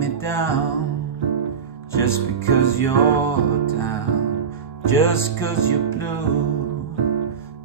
me down just because you're down, just cause you're blue.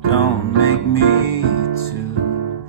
Don't make me too.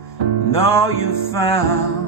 Know you found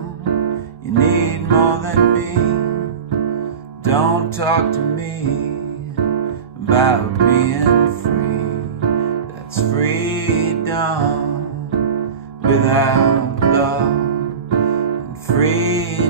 you need more than me. Don't talk to me about being free. That's freedom without love and freedom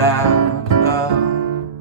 without love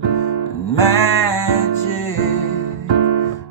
and magic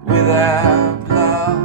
without love.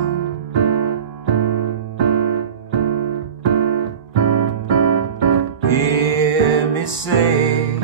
Hear me say,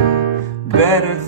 better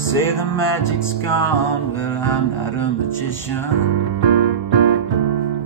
say the magic's gone, well, I'm not a magician.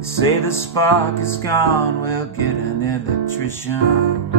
Say the spark is gone, well, get an electrician.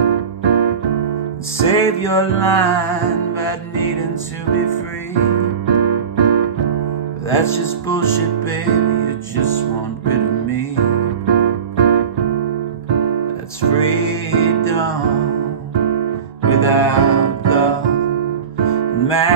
Save your line by needing to be free. That's just bullshit, baby. You just want rid of me. That's freedom without magic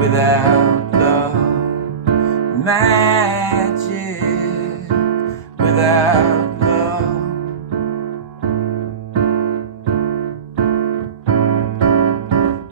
without love magic without love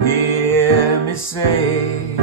hear me say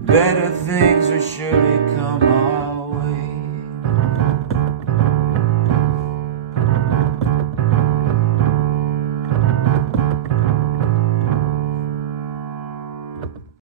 better things will surely come on